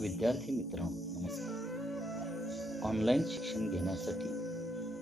विद्यार्थी मित्रांनो नमस्कार. ऑनलाईन शिक्षण घेण्यासाठी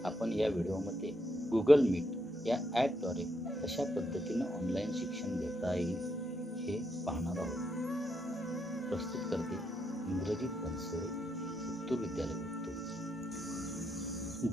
आपण या व्हिडिओमध्ये गुगल मीट या ॲपद्वारे कशा पद्धतीनं ऑनलाईन शिक्षण घेता येईल हे पाहणार आहोत. प्रस्तुत करते इंग्रजीत बनसोडे उत्तूर विद्यालय उत्तूर.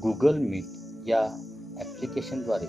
गुगल मीट या ॲप्लिकेशनद्वारे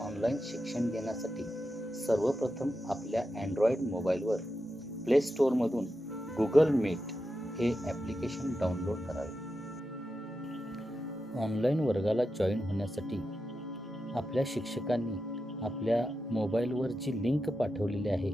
ऑनलाईन शिक्षण घेण्यासाठी सर्वप्रथम आपल्या अँड्रॉईड मोबाईलवर प्ले स्टोअरमधून गुगल मीट हे ॲप्लिकेशन डाउनलोड करावे. ऑनलाईन वर्गाला जॉईन होण्यासाठी आपल्या शिक्षकांनी आपल्या मोबाईलवर जी लिंक पाठवलेली आहे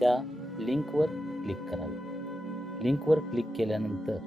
त्या लिंकवर क्लिक करावे. लिंकवर क्लिक केल्यानंतर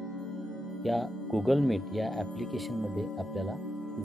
या गुगल मीट या ॲप्लिकेशनमध्ये आपल्याला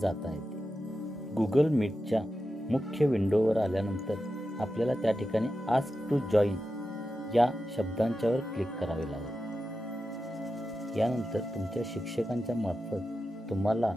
जाता येते. गुगल मीटच्या मुख्य विंडोवर आल्यानंतर आपल्याला त्या ठिकाणी आस्क टू जॉईन या शब्दांच्यावर क्लिक करावे लागेल. यानंतर तुमच्या शिक्षकांच्या मार्फत तुम्हाला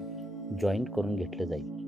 जॉईन करून घेतलं जाईल.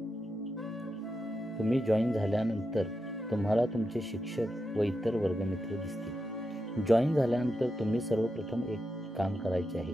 तुम्ही जॉईन झाल्यानंतर तुम्हाला तुमचे शिक्षक व इतर वर्गमित्र दिसतील. जॉईन झाल्यानंतर तुम्ही सर्वप्रथम एक काम करायचे आहे.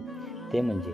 ते म्हणजे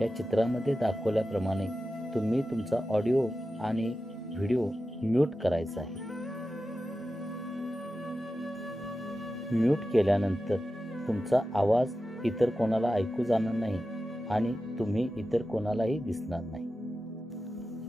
या चित्रामध्ये दाखवल्याप्रमाणे तुम्ही तुमचा ऑडिओ आणि व्हिडिओ म्यूट करायचा आहे. म्यूट केल्यानंतर तुमचा आवाज इतर कोणाला ऐकू जाणार नाही आणि तुम्ही इतर कोणालाही दिसणार नाही.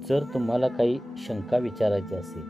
जर तुम्हाला काही शंका विचारायची असेल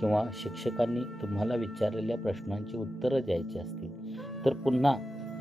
किंवा शिक्षकांनी तुम्हाला विचारलेल्या प्रश्नांची उत्तरं द्यायची असतील तर पुन्हा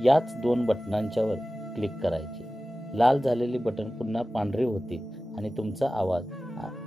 याच दोन बटनांच्यावर क्लिक करायचे. लाल झालेले बटन पुन्हा पांढरे होतील आणि तुमचा आवाज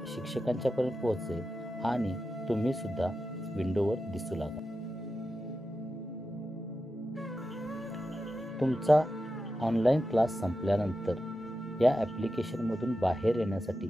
शिक्षकांच्यापर्यंत पोहोचेल आणि तुम्हीसुद्धा विंडोवर दिसू लागा तुमचा ऑनलाईन क्लास संपल्यानंतर या ॲप्लिकेशनमधून बाहेर येण्यासाठी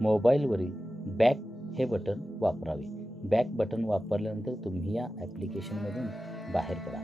मोबाईलवरील बॅक हे बटन वापरावे. बॅक बटन वापरल्यानंतर तुम्ही या ॲप्लिकेशनमधून बाहेर पडा.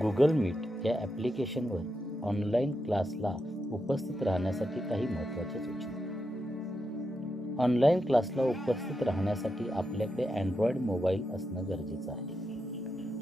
गुगल मीट या ॲप्लिकेशनवर ऑनलाईन क्लासला उपस्थित राहण्यासाठी काही महत्त्वाच्या सूचना. ऑनलाईन क्लासला उपस्थित राहण्यासाठी आपल्याकडे अँड्रॉईड मोबाईल असणं गरजेचं आहे.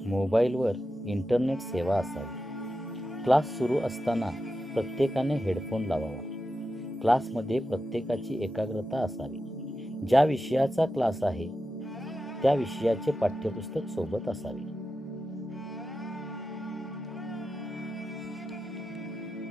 मोबाईलवर इंटरनेट सेवा असावी. क्लास सुरू असताना प्रत्येकाने हेडफोन लावावा. क्लासमध्ये प्रत्येकाची एकाग्रता असावी. ज्या विषयाचा क्लास आहे त्या विषयाचे पाठ्यपुस्तक सोबत असावे.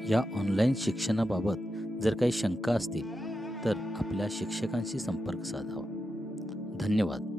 या ऑनलाईन शिक्षणाबाबत जर काही शंका असतील तर आपल्या शिक्षकांशी संपर्क साधावा. धन्यवाद.